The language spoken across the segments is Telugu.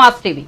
మాస్ టీవీ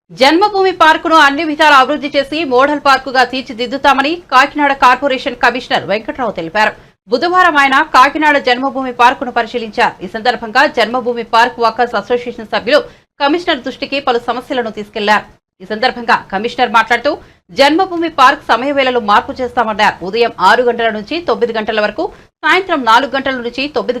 జన్మభూమి పార్కును అన్ని విధాల అభివృద్ధి చేసి మోడల్ పార్కుగా తీర్చిదిద్దుతామని కాకినాడ కార్పొరేషన్ కమిషనర్ వెంకట్రావు తెలిపారు. బుధవారం ఆయన కాకినాడ జన్మభూమి పార్కును పరిశీలించారు. ఈ సందర్భంగా జన్మభూమి పార్క్ వాకర్స్ అసోసియేషన్ సభ్యులు కమిషనర్ దృష్టికి పలు సమస్యలను తీసుకెళ్ళారు. ఈ సందర్భంగా కమిషనర్ మాట్లాడుతూ జన్మభూమి పార్క్ సమయవేళలు మార్పు చేస్తామన్నారు. ఉదయం ఆరు గంటల నుంచి తొమ్మిది గంటల వరకు సాయంత్రం నాలుగు గంటల నుంచి తొమ్మిది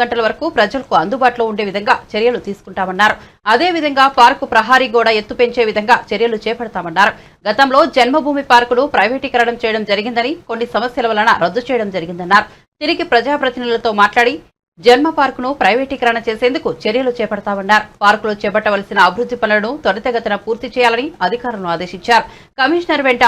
గంటల వరకు ప్రజలకు అందుబాటులో ఉండే విధంగా చర్యలు తీసుకుంటామన్నారు. అదే విధంగా పార్కు ప్రహారీ గోడ ఎత్తు పెంచే విధంగా చర్యలు చేపడతామన్నారు. గతంలో జన్మభూమి పార్కును ప్రైవేటీకరణం చేయడం జరిగిందని కొన్ని సమస్యల వలన రద్దు చేయడం జరిగిందన్నారు. తిరిగి ప్రజాప్రతినిధులతో మాట్లాడి జన్మ పార్కును ప్రైవేటీకరణ చేసేందుకు చర్యలు చేపడతామన్నారు. పార్కులో చేపట్టవలసిన అభివృద్ధి పనులను త్వరితగతిన పూర్తి చేయాలని అధికారులను ఆదేశించారు. కమిషనర్ వెంట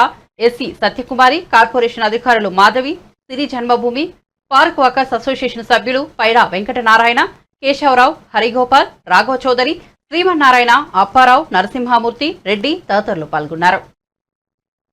ఎస్సీ సత్యకుమారి కార్పొరేషన్ అధికారులు Madhavi Siri Janmabhoomi park walkers association సభ్యులు పైడా వెంకటనారాయణ కేశవరావు హరిగోపాల్ రాఘవ చౌదరి శ్రీమన్నారాయణ అప్పారావు నరసింహమూర్తి రెడ్డి తదితరులు పాల్గొన్నారు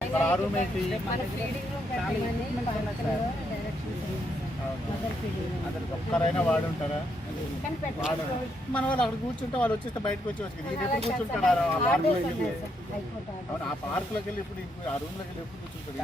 మరి ఆ రూమ్ ఏంటి అతనికి ఒక్కరైనా వాడు ఉంటారా వాడు. మన వాళ్ళు అక్కడ కూర్చుంటే వాళ్ళు వచ్చేస్తే బయటకు వచ్చి వచ్చి ఇది ఎప్పుడు కూర్చుంటాడు ఆ పార్కులోకి వెళ్ళి అవును? ఆ పార్కులోకి వెళ్ళి ఇప్పుడు ఇప్పుడు ఆ రూమ్లోకి వెళ్ళి ఎప్పుడు కూర్చుంటాడు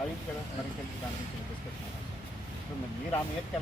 అవి కదా మరి ఆ మీదకి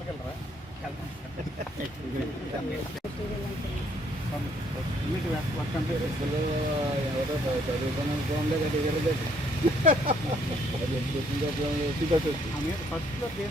వెళ్ళగలరా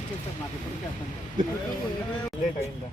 కేసు నాకు ఎప్పుడు చేస్తాను లేట్ అయిందా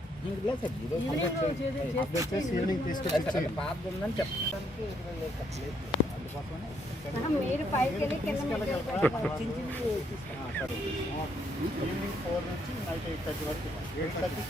ఈవినింగ్ తీసుకొచ్చి పాప ఉందని చెప్పడానికి మీరు పైకి ఈవినింగ్ ఫోర్ నుంచి నైట్ ఎయిట్ థర్టీ వరకు ఎయిట్ థర్టీ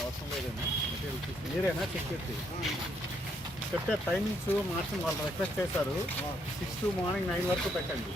అవసరం లేదేమో మీరేనా సెక్యూరిటీ చెప్తే టైమింగ్స్ మార్చి వాళ్ళు రిక్వెస్ట్ చేశారు. సిక్స్ టు మార్నింగ్ నైన్ వరకు పెట్టండి.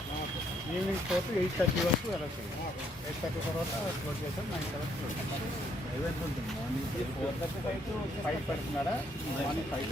ఈవినింగ్ ఫోర్ ఎయిట్ థర్టీ వరకు వెళ్ళచ్చు ఎయిట్ థర్టీ తర్వాత క్లోజ్ చేస్తాం నైన్ వరకు క్లోజ్ ఈవెంట్ ఫైవ్ పెడుతున్నారా morning five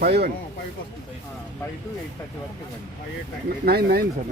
five five to eight thirty వరకు నైన్ నైన్ సార్.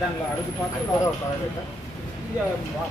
దానిలో అడుగు పాత్ర ఒక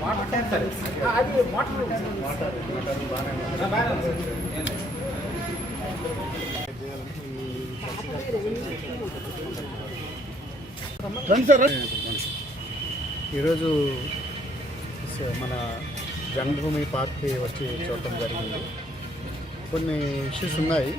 వాటర్ ట్యాంక్ అది వాటర్ వాటర్ బాగానే ఈరోజు మన జన్మభూమి పార్క్కి వచ్చి చూడటం జరిగింది. కొన్ని ఇష్యూస్ ఉన్నాయి.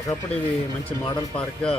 ఒకప్పుడు ఇది మంచి మోడల్ పార్క్గా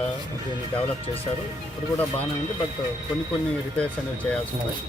దీన్ని డెవలప్ చేశారు. ఇప్పుడు కూడా బాగానే ఉంది బట్ కొన్ని కొన్ని రిపేర్స్ అనేవి చేయాల్సి ఉన్నాయి.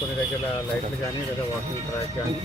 కొన్ని దగ్గర లైట్లు కానీ లేదా వాకింగ్ ట్రాక్ కానీ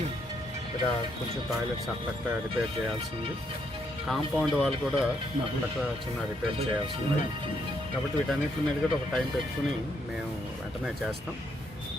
లేదా కొంచెం టాయిలెట్స్ అట్లా రిపేర్ చేయాల్సి ఉంది. కాంపౌండ్ వాళ్ళు కూడా అక్కడక్కడ చిన్న రిపేర్ చేయాల్సి ఉంది కాబట్టి వీటన్నిటి మీద కూడా ఒక టైం పెట్టుకుని మేము వెంటనే చేస్తాం.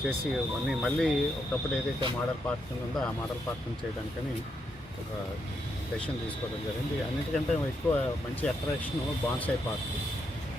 చేసి అన్నీ మళ్ళీ ఒకప్పుడు ఏదైతే మోడల్ పార్కింగ్ ఉందో ఆ మోడల్ పార్కింగ్ చేయడానికని ఒక డెసిషన్ తీసుకోవడం జరిగింది. అన్నిటికంటే ఎక్కువ మంచి అట్రాక్షన్ బాన్సాయ్ పార్క్.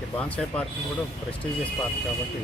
ఈ బాన్సాయ్ పార్క్ కూడా ప్రెస్టీజియస్ పార్క్ కాబట్టి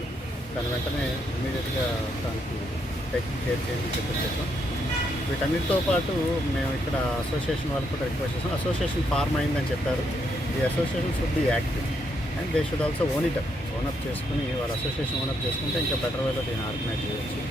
దాని వెంటనే ఇమీడియట్గా దానికి టేక్ కేర్ చేయమని చెప్పి చెప్పాం. వీటన్నిటితో పాటు మేము ఇక్కడ అసోసియేషన్ వాళ్ళు కూడా రిక్వెస్ట్ చేసాం. అసోసియేషన్ ఫార్మ్ అయిందని చెప్పారు. ఈ association should be active and they should also own it own up చేసుకుని వాళ్ళ అసోసియేషన్ ఓనప్ చేసుకుంటే ఇంకా బెటర్ వేలో దీన్ని ఆర్గనైజ్ చేయొచ్చు.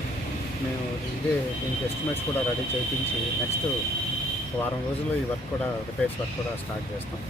మేము ఇదే దీనికి ఎస్టిమేట్స్ కూడా రెడీ చేయించి నెక్స్ట్ వారం రోజుల్లో ఈ వర్క్ కూడా రిపేర్స్ వర్క్ కూడా స్టార్ట్ చేస్తాం.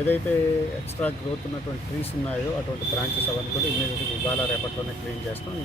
ఏదైతే ఎక్స్ట్రా గ్రోత్ ఉన్నటువంటి ట్రీస్ ఉన్నాయో అటువంటి బ్రాంచెస్ అవన్నీ కూడా ఇమీడియట్గా ఇవాళ రేపట్లోనే క్లీన్ చేస్తాం.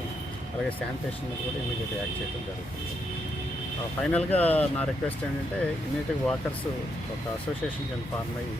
అలాగే శానిటేషన్ మీద కూడా ఇమీడియట్గా యాక్ట్ చేయడం జరుగుతుంది. Uh, ఫైనల్గా నా రిక్వెస్ట్ ఏంటంటే ఇమీడియట్గా వాకర్స్ ఒక అసోసియేషన్ కింద ఫార్మ్ అయ్యి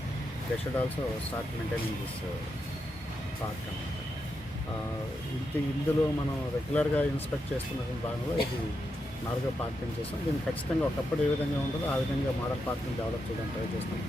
they should also start maintaining this park అనమాట ఇంత ఇందులో మనం రెగ్యులర్గా ఇన్స్పెక్ట్ చేస్తున్న భాగంలో ఇది నాలుగో పార్కింగ్ చేస్తాం. దీన్ని ఖచ్చితంగా ఒకప్పుడు ఏ విధంగా ఉంటుందో ఆ విధంగా మోడల్ పార్కింగ్ డెవలప్ చేయడానికి ట్రై చేస్తాం.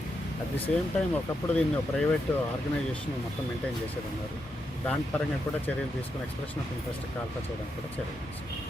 అట్ ది సేమ్ టైం ఒకప్పుడు దీన్ని ప్రైవేట్ ఆర్గనైజేషన్ మొత్తం మెయింటైన్ చేసేదన్నారు. దాని పరంగా కూడా చర్యలు తీసుకుని ఎక్స్ప్రెషన్ ఆఫ్ ఇంట్రెస్ట్ కాల్పా చేయడానికి కూడా చర్యలు తీసుకున్నాం.